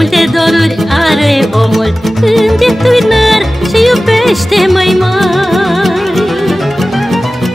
Multe doruri are omul. Când e tânăr și iubește mai mari.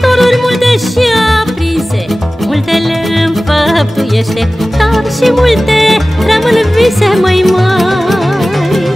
Doruri multe și aprinse Multe le înfăptuiește Dar și multe rămân vise mai mari.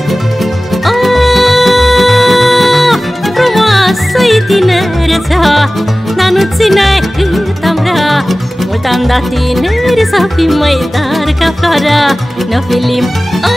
Oh, frumoasă-i tinerețea Dar nu ține cât am vrea. Mult am dat tineri să fim mai dar ca floarea n-o fi limba Ah,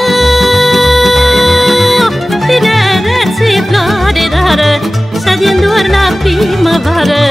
oh, tinerețe floare rară S-a doar la primăvară.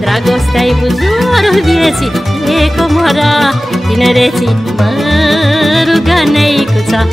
Dragostea-i buzorul vieții E comora tinereții Mă ruga neicuța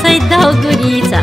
Să-i dau gurița.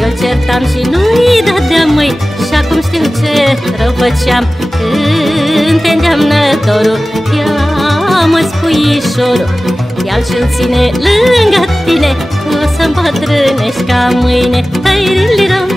Eu certam și nu-i dădeam mâi Și acum știu ce rău făceam. Când te-ndeamnă Ia mă spuișorul Ial și-l ține lângă tine O să-mi pătrânești ca mâine. Hai, riliram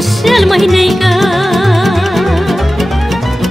frumușel, măi neică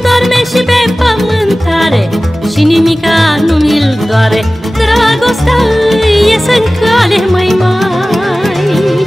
Doarme și pe pământare și nimica nu mi-l doare. Dragostea îi iese în cale, măi mai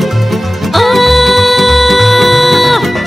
oh,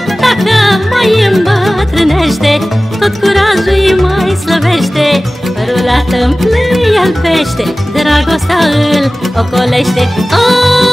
Dacă mai îmbătrânește, tot curajul îi mai slăvește. Părul la tâmplăi albește, dragostea îl ocolește. Oh, Își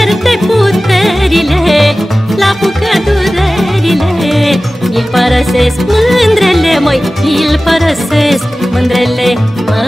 pierde puterile, la pucă durerile îl părăsesc mândrele, măi, îl părăsesc mândrele. Mă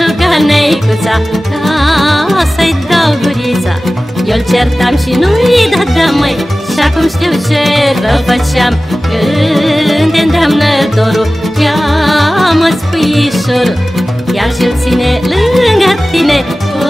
ruga neicuța ca să-i dau gurița. Eu-l certam și nu-i dădeam, măi Și acum știu ce rău făceam. Când te îndeamnă dorul Cheamă-ți puișorul Iar și-l ține lângă tine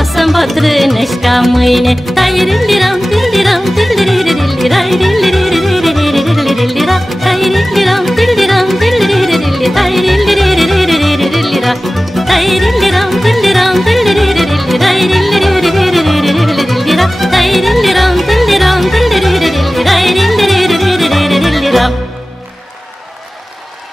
O să îmbătrânești ca mâine. Tai riliram, riliram, riliram, riliram, riliram Tai